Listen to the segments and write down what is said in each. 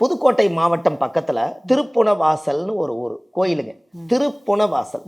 புதுக்கோட்டை மாவட்டம் பக்கத்துல திருப்புணவாசல்னு ஒரு ஊர் கோயிலுங்க. திருப்புணவாசல்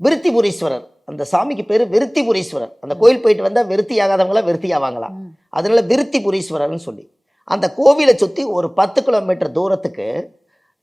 விருத்திபுரீஸ்வரர். அந்த சாமிக்கு பேரு விருத்திபுரீஸ்வரர். அந்த கோயில் போயிட்டு வந்தா விருத்தி ஆகாதவங்கள விருத்தி ஆவாங்களாம் அதனால விருத்திபுரீஸ்வரர்னு சொல்லி. அந்த கோவிலை சுத்தி ஒரு பத்து கிலோமீட்டர் தூரத்துக்கு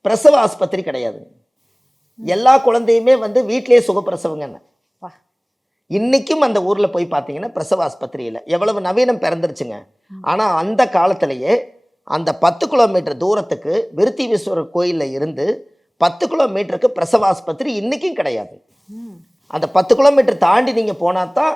பிரசவ ஆஸ்பத்திரி கிடையாது. எல்லா குழந்தையுமே வந்து வீட்டிலேயே சுகப்பிரசவங்க வா. இன்னைக்கும் அந்த ஊர்ல போய் பார்த்தீங்கன்னா பிரசவ ஆஸ்பத்திரி இல்லை எவ்வளவு நவீனம் பிறந்துருச்சுங்க. ஆனா அந்த காலத்திலேயே அந்த பத்து கிலோமீட்டர் தூரத்துக்கு விருத்திவீஸ்வரர் கோயில்ல இருந்து பத்து கிலோமீட்டருக்கு பிரசவ ஆஸ்பத்திரி இன்னைக்கும் கிடையாது. அந்த பத்து கிலோமீட்டர் தாண்டி நீங்க போனா தான்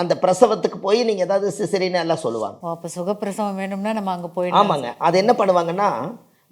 அந்த பிரசவத்துக்கு போய் நீங்க ஏதாவது சிசரின்னு எல்லாம் சொல்லுவாங்க. அப்போ சுகப்பிரசவம் வேணும்னா நம்ம அங்கே போயிடலாம். ஆமாங்க. அது என்ன பண்ணுவாங்கன்னா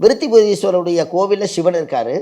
விருத்திபுரீஸ்வரருடைய கோவிலில் சிவன் இருக்காரு.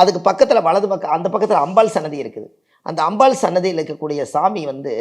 அதுக்கு பக்கத்தில் வலது பக்கம் அந்த பக்கத்தில் அம்பாள் சன்னதி இருக்குது. அந்த அம்பாள் சன்னதியில் இருக்கக்கூடிய சாமி வந்து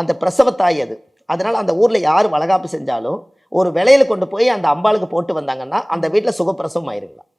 அந்த பிரசவத்தாய் அது. அதனால அந்த ஊரில் யார் வளகாப்பு செஞ்சாலும் ஒரு விலையில கொண்டு போய் அந்த அம்பாளுக்கு போட்டு வந்தாங்கன்னா அந்த வீட்டில் சுகப்பிரசவம் ஆயிருங்களா?